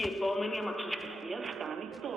Η επόμενη αμαξοστοιχεία φτάνει τώρα.